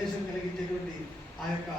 ద్వారా ప్రవేశం కలిగించేటువంటి ఆ యొక్క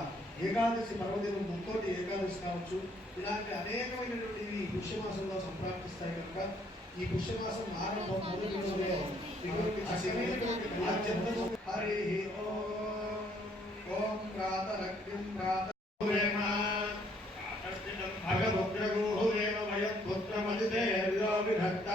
ఏకాదశి పర్వదినం ముక్కోటి ఏకాదశి కావచ్చు ఇలాంటి అనేకమైనటువంటి ఈ పుష్యమాసంలో సంప్రాప్తిస్తాయి కనుక ఈ పుష్యమాసం ఆరంభం మొదటి రోజులో. హరి ఓం ఓం ప్రాతరగ్నిం ప్రాత భగవద్రగోహురేవ విభక్త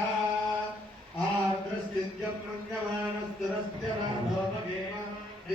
ఆర్ద్రస్థిత్యం మంగమానస్తురస్య రాధోమగేమ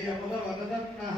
यमुदवदत्नः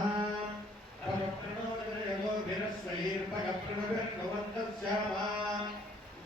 प्रणोदयलोभिरस्वैर्भगप्रणभिर्भवन्तस्यामा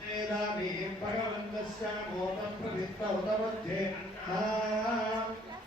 वेदाभिः भगवन्तस्यामोदप्रवित्त उदमध्ये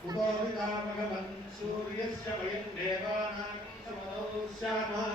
उदो विदामगमन् सूर्यस्य वयं देवानां समदौ स्यामः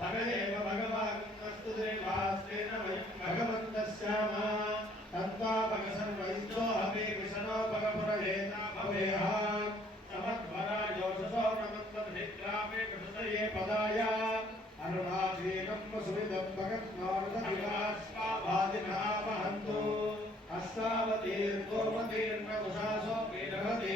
भगदेव भगवान् अस्तु देवास्तेन वयं भगवन्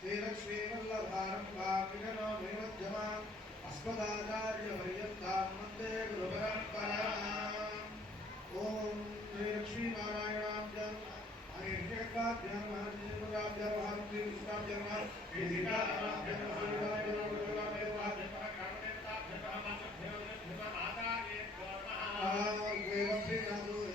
श्रीलक्ष्मीवल्लभानं पापिकनो भैरव्यमान् अस्मदाचार्यवर्यन्तान्मध्ये गुरुपरम्परा ॐ श्रीलक्ष्मीनारायणाब्जम् अनिर्यकाभ्यं महर्षिमुराभ्यं हरिं श्रीकाभ्यं वा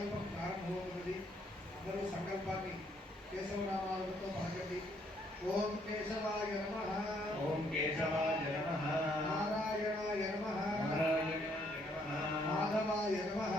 సంకల్పం ప్రారంభమవుతుంది. అందరూ సంకల్పాన్ని కేశవనామాలతో పలకండి. ఓం కేశవాయ నమ. ఓం కేశవాయ నమః. నారాయణాయ నమ. మాధవాయ నమః.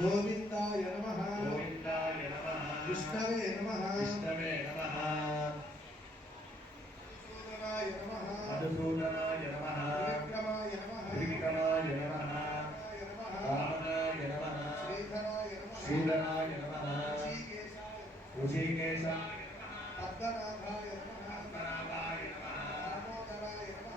గోవిందాయ నమ. గోవిందాయ నమః. విష్ణవే నమ. విష్ణవే నమః.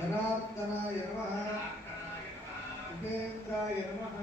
జనార్దనాయ నమ. ఉపేంద్రాయ నమ.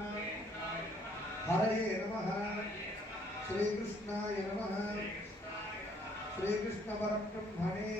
హరయే నమ. శ్రీకృష్ణాయ నమ. శ్రీకృష్ణపరబ్రహ్మణే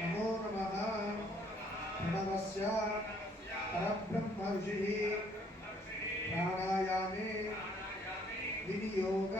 నమో నమ. ప్రణవస్య పరబ్రహ్మ ఋషి ప్రాణాయామే వినియోగ.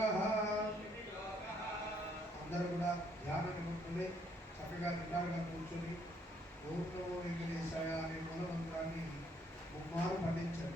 అందరూ కూడా ధ్యాన నిమగ్నులే చక్కగా నిండారుగా కూర్చొని ఓం నమో వెంకటేశాయ అనే మూలమంత్రాన్ని ముమ్మారు పండించారు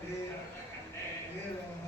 भरतखण्डे मेरोः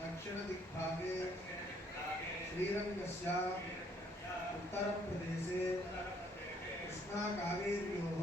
दक्षिणदिग्भागे श्रीरङ्गस्य उत्तरप्रदेशे कृष्णाकावेर्योः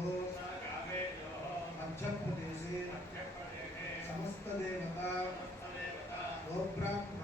मध्यप्रदेशे समस्तदेवता गोब्राह्मण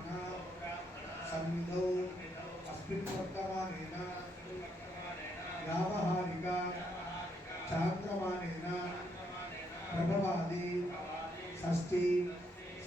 షష్ఠి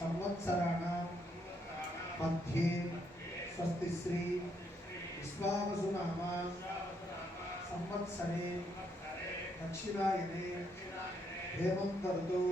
సంవత్సరాణ మధ్యే స్వస్తి శ్రీ విశ్వావసునామ సంవత్సరే దక్షిణాయనే హేమంత ఋతు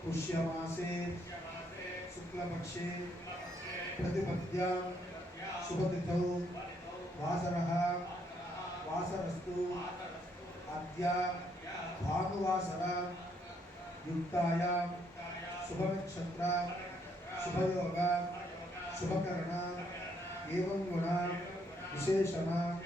పుష్యమాసే శుక్లపక్షే ప్రతిపద్యా శుభతిథౌ వాసర వాసరస్తు అద్య భానువాసర యుక్తాయాం శుభనక్షత్ర శుభయోగ శుభకరణ ఏం గుణ విశేషణ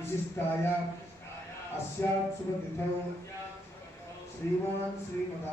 విశిష్టాయ. అస్యాం శుభతిథౌ. శ్రీమాన్ శ్రీమద.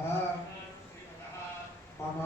మమ.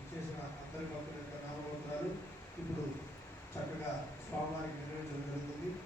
విశేషణ. అందరి భక్తుల యొక్క నామగోత్రాలు ఇప్పుడు చక్కగా స్వామివారికి నిర్వహించడం జరుగుతుంది.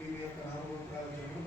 మీ యొక్క నామగోత్రాలు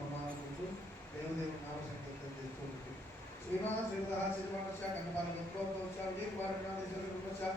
శ్రీమాన్ శ్రీమత శ్రీమానస్య కన్నపాల గోత్రోద్భవస్య విజయకుమారనాథేశ్వరస్య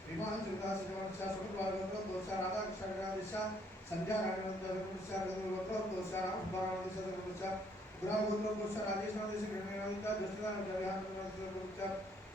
శ్రీమాన్ శ్రీమత శ్రీమానస్య సుఖపాల గోత్రోద్భవస్య రాధాకృష్ణ గణాధీశ సంధ్యా నారాయణస్య గోత్రోద్భవస్య రామకుమారాధీశ్వరస్య గురా గోత్రోద్భవస్య రాజేశ్వరదేశ గణనాథ దృష్టిదాన జయానందస్య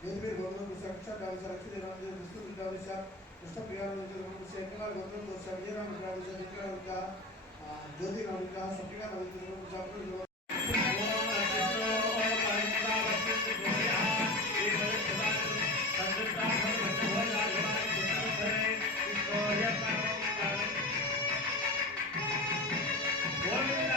జ్యోతిర్భీర్ గోత్రోద్భవస్య కృష్ణ లక్ష్మీ దేవాలయ విష్ణు విద్యాలయ కృష్ణ ప్రియానందస్య కుమార్ గోత్రోద్భవస్య విజయరామ విద్యాలయ దిక్కానంద జ్యోతిరామిక సత్యగా నవీకరణ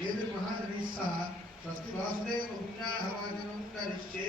ఏది మహాజనీ సహ స్వస్తి వాసుదేవ పుణ్యాహవాచనం కరిష్యే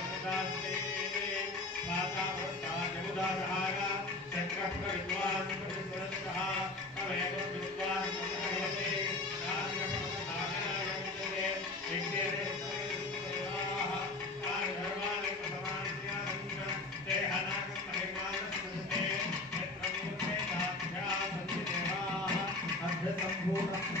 Thank you.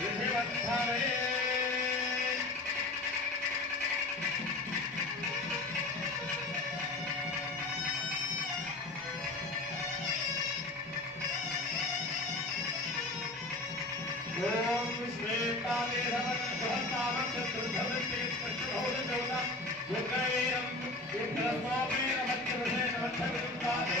நமக்கிறது நமக்கிறது தானே